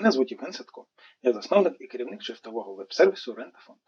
Мене звуть Євген Садко. Я засновник і керівник шрифтового веб-сервісу Rentafont.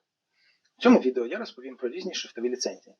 В цьому відео я розповім про різні шрифтові ліцензії,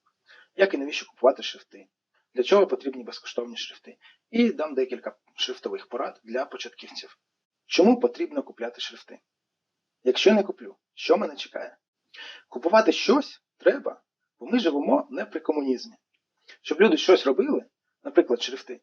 як і навіщо купувати шрифти, для чого потрібні безкоштовні шрифти, і дам декілька шрифтових порад для початківців. Чому потрібно купляти шрифти? Якщо не куплю, що мене чекає? Купувати щось треба, бо ми живемо не при комунізмі. Щоб люди щось робили, наприклад, шрифти,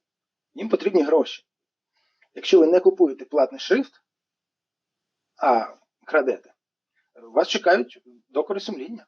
їм потрібні гроші. Якщо ви не купуєте платний шрифт, а крадете, вас чекають докори сумління.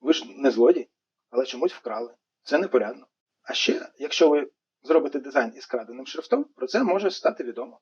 Ви ж не злодій, але чомусь вкрали. Це непорядно. А ще, якщо ви зробите дизайн із краденим шрифтом, про це може стати відомо.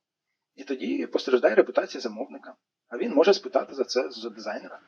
І тоді постраждає репутація замовника. А він може спитати за це з дизайнера,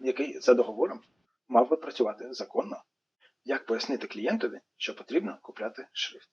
який за договором мав би працювати законно. Як пояснити клієнтові, що потрібно купляти шрифт?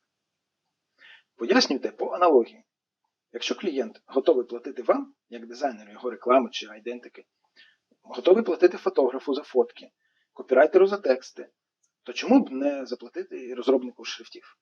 Пояснюйте по аналогії. Якщо клієнт готовий платити вам, як дизайнеру його реклами чи айдентики, готовий платити фотографу за фотки, копірайтеру за тексти, то чому б не заплатити і розробнику шрифтів?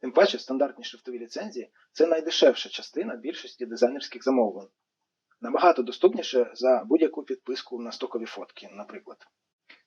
Тим паче, стандартні шрифтові ліцензії це найдешевша частина більшості дизайнерських замовлень. Набагато доступніше за будь-яку підписку на стокові фотки, наприклад.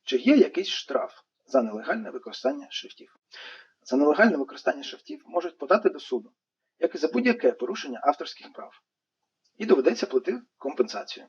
Чи є якийсь штраф за нелегальне використання шрифтів? За нелегальне використання шрифтів можуть подати до суду, як і за будь-яке порушення авторських прав. І доведеться платити компенсацію.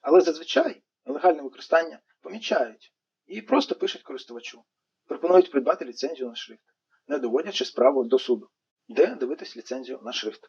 Але зазвичай нелегальне використання помічають і просто пишуть користувачу, пропонують придбати ліцензію на шрифт, не доводячи справу до суду, де дивитись ліцензію на шрифт.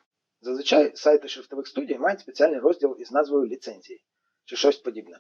Зазвичай сайти шрифтових студій мають спеціальний розділ із назвою ліцензії чи щось подібне.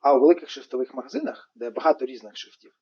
А у великих шрифтових магазинах, де багато різних шрифтів,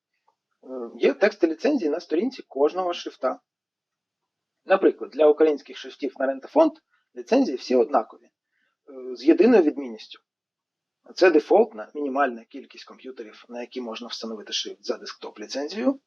є тексти ліцензії на сторінці кожного шрифта. Наприклад, для українських шрифтів на Rentafont ліцензії всі однакові, з єдиною відмінністю. Це дефолтна мінімальна кількість комп'ютерів, на які можна встановити шрифт за десктоп ліцензію,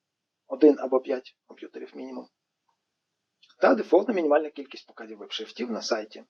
1 або 5 комп'ютерів мінімум. Та дефолтна мінімальна кількість показів веб-шрифтів на сайті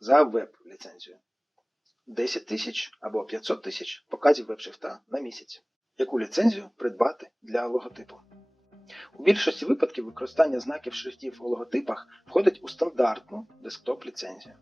за веб-ліцензію. 10 тисяч або 500 тисяч показів веб-шрифта на місяць, яку ліцензію придбати для логотипу. У більшості випадків використання знаків шрифтів у логотипах входить у стандартну десктоп ліцензію.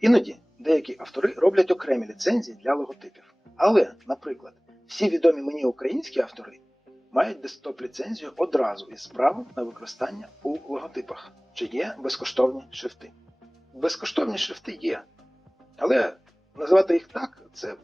Іноді деякі автори роблять окремі ліцензії для логотипів. Але, наприклад, всі відомі мені українські автори мають десктоп ліцензію одразу із правом на використання у логотипах, чи є безкоштовні шрифти. Безкоштовні шрифти є, але називати їх так це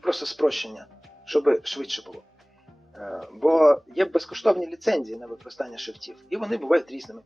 просто спрощення, щоб швидше було. Бо є безкоштовні ліцензії на використання шрифтів, і вони бувають різними.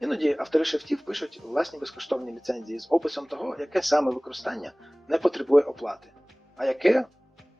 Іноді автори шрифтів пишуть власні безкоштовні ліцензії з описом того, яке саме використання не потребує оплати, а яке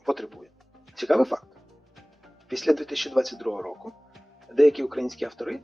потребує. Цікавий факт. Після 2022 року деякі українські автори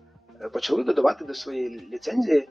почали додавати до своєї ліцензії,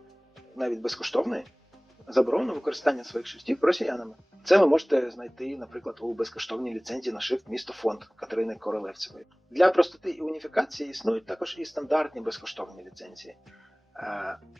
навіть безкоштовної, заборону використання своїх шрифтів росіянами. Це ви можете знайти, наприклад, у безкоштовній ліцензії на шрифт місто фонд Катерини Королевцевої. Для простоти і уніфікації існують також і стандартні безкоштовні ліцензії.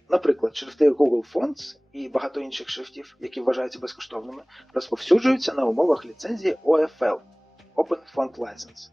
Наприклад, шрифти Google Fonts і багато інших шрифтів, які вважаються безкоштовними, розповсюджуються на умовах ліцензії OFL Open Font License.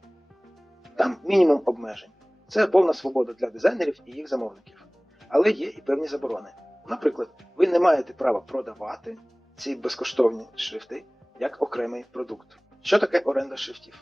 Там мінімум обмежень. Це повна свобода для дизайнерів і їх замовників. Але є і певні заборони. Наприклад, ви не маєте права продавати ці безкоштовні шрифти як окремий продукт. Що таке оренда шрифтів?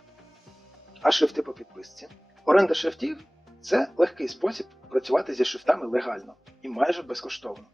А шрифти по підписці? Оренда шрифтів це легкий спосіб працювати зі шрифтами легально і майже безкоштовно.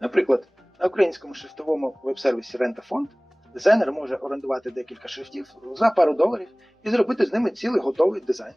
Наприклад, на українському шрифтовому веб-сервісі Rentafont дизайнер може орендувати декілька шрифтів за пару доларів і зробити з ними цілий готовий дизайн.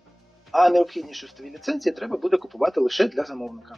А необхідні шрифтові ліцензії треба буде купувати лише для замовника.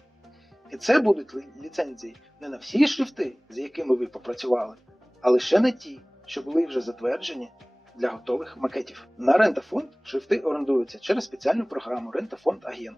І це будуть ліцензії не на всі шрифти, з якими ви попрацювали, а лише на ті, що були вже затверджені для готових макетів. На Rentafont шрифти орендуються через спеціальну програму Rentafont Agent.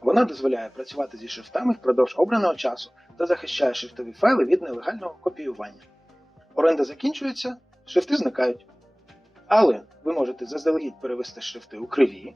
Вона дозволяє працювати зі шрифтами впродовж обраного часу та захищає шрифтові файли від нелегального копіювання. Оренда закінчується, шрифти зникають. Але ви можете заздалегідь перевести шрифти у криві,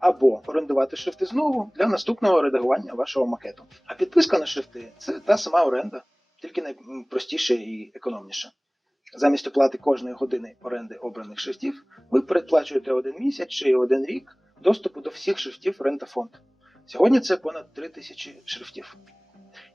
або орендувати шрифти знову для наступного редагування вашого макету. А підписка на шрифти це та сама оренда, тільки найпростіше і економніше. Замість оплати кожної години оренди обраних шрифтів, ви передплачуєте один місяць чи один рік доступу до всіх шрифтів Rentafont. Сьогодні це понад 3000 шрифтів.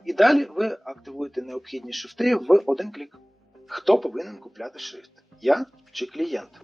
І далі ви активуєте необхідні шрифти в один клік. Хто повинен купляти шрифт? Я чи клієнт?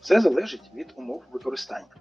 Все залежить від умов використання.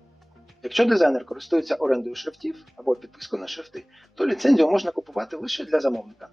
Якщо дизайнер користується орендою шрифтів або підпискою на шрифти, то ліцензію можна купувати лише для замовника.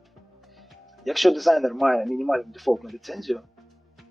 Якщо дизайнер має мінімальну дефолтну ліцензію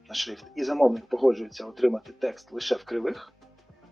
на шрифт і замовник погоджується отримати текст лише в кривих,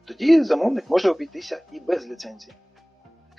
тоді замовник може обійтися і без ліцензії.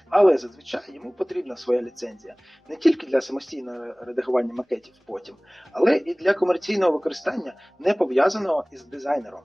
Але зазвичай йому потрібна своя ліцензія не тільки для самостійного редагування макетів потім, але і для комерційного використання, не пов'язаного із дизайнером.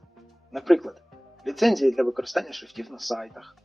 Наприклад, ліцензії для використання шрифтів на сайтах,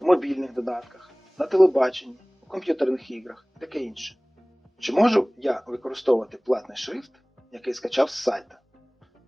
у мобільних додатках, на телебаченні, у комп'ютерних іграх і таке інше. Чи можу я використовувати платний шрифт, який скачав з сайта,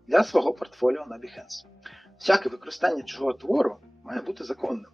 для свого портфоліо на Behance? Всяке використання чужого твору має бути законним.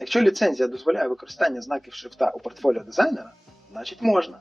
Якщо ліцензія дозволяє використання знаків шрифта у портфоліо дизайнера, значить можна.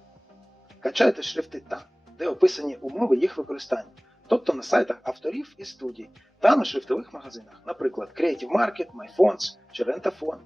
Качайте шрифти там, де описані умови їх використання, тобто на сайтах авторів і студій та на шрифтових магазинах, наприклад, Creative Market, MyFonts чи RentaFont.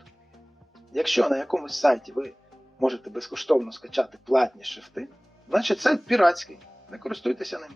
Якщо на якомусь сайті ви можете безкоштовно скачати платні шрифти, значить сайт піратський, не користуйтеся ним.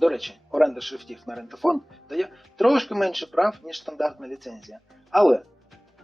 До речі, оренда шрифтів на RentaFont дає трошки менше прав, ніж стандартна ліцензія, але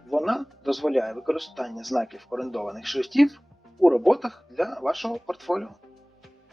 вона дозволяє використання знаків орендованих шрифтів у роботах для вашого портфоліо.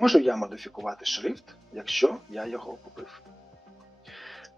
Можу я модифікувати шрифт, якщо я його купив.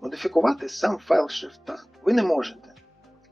Модифікувати сам файл шрифта ви не можете.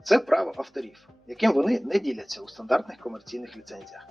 Це право авторів, яким вони не діляться у стандартних комерційних ліцензіях.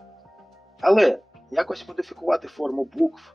Але якось модифікувати форму букв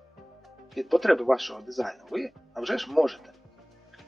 під потреби вашого дизайну ви, а вже ж можете.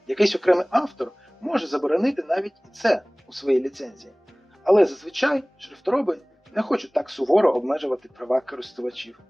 Якийсь окремий автор може заборонити навіть і це у своїй ліцензії. Але зазвичай шрифтороби не хочуть так суворо обмежувати права користувачів.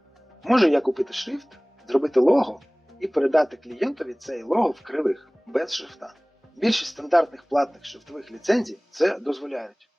Можу я купити шрифт, зробити лого і передати клієнтові цей лого в кривих, без шрифта. Більшість стандартних платних шрифтових ліцензій це дозволяють.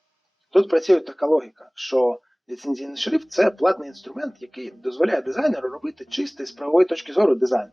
Тут працює така логіка, що ліцензійний шрифт це платний інструмент, який дозволяє дизайнеру робити чистий з правової точки зору дизайн.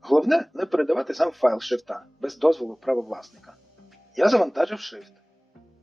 Головне не передавати сам файл шрифта без дозволу правовласника. Я завантажив шрифт.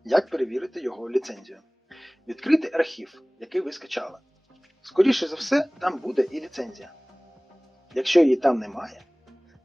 Як перевірити його ліцензію? Відкрити архів, який ви скачали. Скоріше за все, там буде і ліцензія. Якщо її там немає,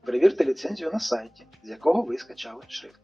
перевірте ліцензію на сайті, з якого ви скачали шрифт.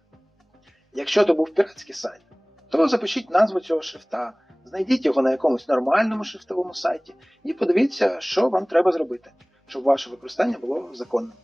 Якщо то був піратський сайт, то запишіть назву цього шрифта, знайдіть його на якомусь нормальному шрифтовому сайті і подивіться, що вам треба зробити, щоб ваше використання було законним.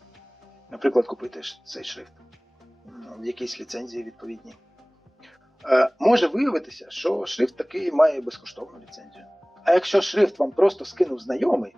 Наприклад, купити цей шрифт в якійсь ліцензії відповідній. Е, може виявитися, що шрифт такий має безкоштовну ліцензію. А якщо шрифт вам просто скинув знайомий,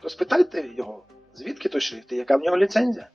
то спитайте його, звідки той шрифт і яка в нього ліцензія.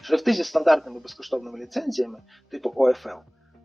Шрифти зі стандартними безкоштовними ліцензіями, типу OFL,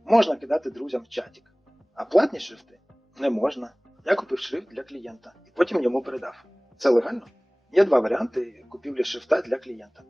можна кидати друзям в чатік, а платні шрифти не можна. Я купив шрифт для клієнта і потім йому передав. Це легально? Є два варіанти купівлі шрифта для клієнта.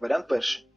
Варіант перший.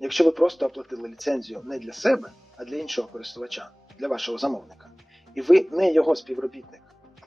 Якщо ви просто оплатили ліцензію не для себе, а для іншого користувача, для вашого замовника, і ви не його співробітник,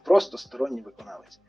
просто сторонній виконавець,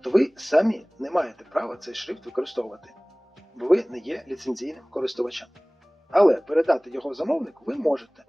то ви самі не маєте права цей шрифт використовувати, бо ви не є ліцензійним користувачем. Але передати його замовнику ви можете.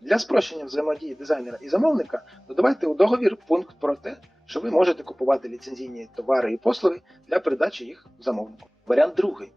Для спрощення взаємодії дизайнера і замовника додавайте у договір пункт про те, що ви можете купувати ліцензійні товари і послуги для передачі їх замовнику. Варіант другий.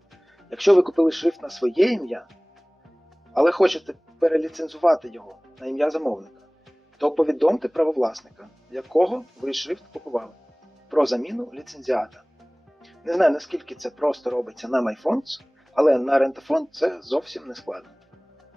Якщо ви купили шрифт на своє ім'я, але хочете переліцензувати його на ім'я замовника, то повідомте правовласника, якого ви шрифт купували, про заміну ліцензіата. Не знаю, наскільки це просто робиться на MyFonts, але на Rentafont це зовсім не складно.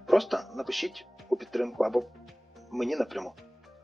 Просто напишіть у підтримку або мені напряму.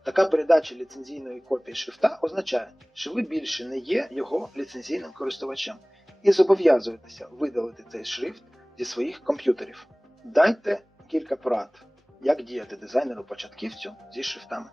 Така передача ліцензійної копії шрифта означає, що ви більше не є його ліцензійним користувачем і зобов'язуєтеся видалити цей шрифт зі своїх комп'ютерів. Дайте кілька порад, як діяти дизайнеру-початківцю зі шрифтами.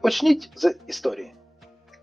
Почніть з історії.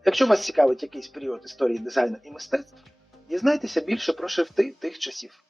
Якщо вас цікавить якийсь період історії дизайну і мистецтв, дізнайтеся більше про шрифти тих часів.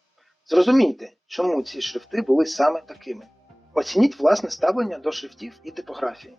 Зрозумійте, чому ці шрифти були саме такими. Оцініть власне ставлення до шрифтів і типографії.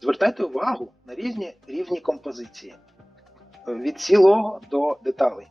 Звертайте увагу на різні рівні композиції від цілого до деталей.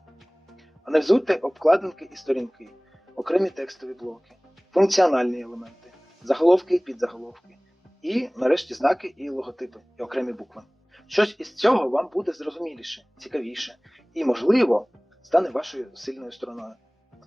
Аналізуйте обкладинки і сторінки, окремі текстові блоки, функціональні елементи, заголовки і підзаголовки, і, нарешті, знаки і логотипи, і окремі букви. Щось із цього вам буде зрозуміліше, цікавіше, і, можливо, стане вашою сильною стороною.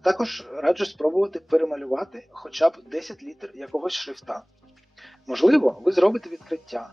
Також раджу спробувати перемалювати хоча б 10 літер якогось шрифта. Можливо, ви зробите відкриття,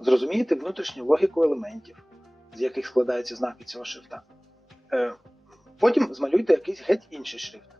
зрозумієте внутрішню логіку елементів, з яких складаються знаки цього шрифта. Е, Потім змалюйте якийсь геть інший шрифт,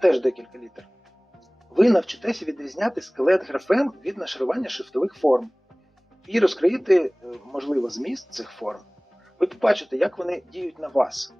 теж декілька літер. Ви навчитеся відрізняти скелет графем від нашарування шрифтових форм і розкриєте, е, можливо, зміст цих форм. Ви побачите, як вони діють на вас,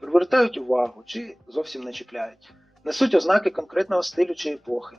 привертають увагу чи зовсім не чіпляють, несуть ознаки конкретного стилю чи епохи,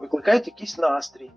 викликають якийсь настрій,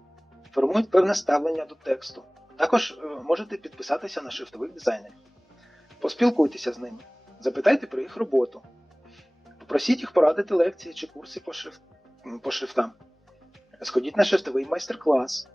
формують певне ставлення до тексту. Також е, можете підписатися на шрифтових дизайнерів. Поспілкуйтеся з ними, запитайте про їх роботу, попросіть їх порадити лекції чи курси по, шрифт... по шрифтам. Сходіть на шрифтовий майстер-клас.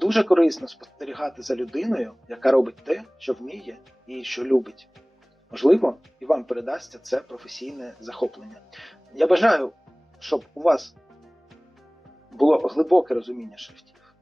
Дуже корисно спостерігати за людиною, яка робить те, що вміє і що любить. Можливо, і вам передасться це професійне захоплення. Я бажаю, щоб у вас було глибоке розуміння шрифтів,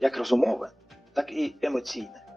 як розумове, так і емоційне.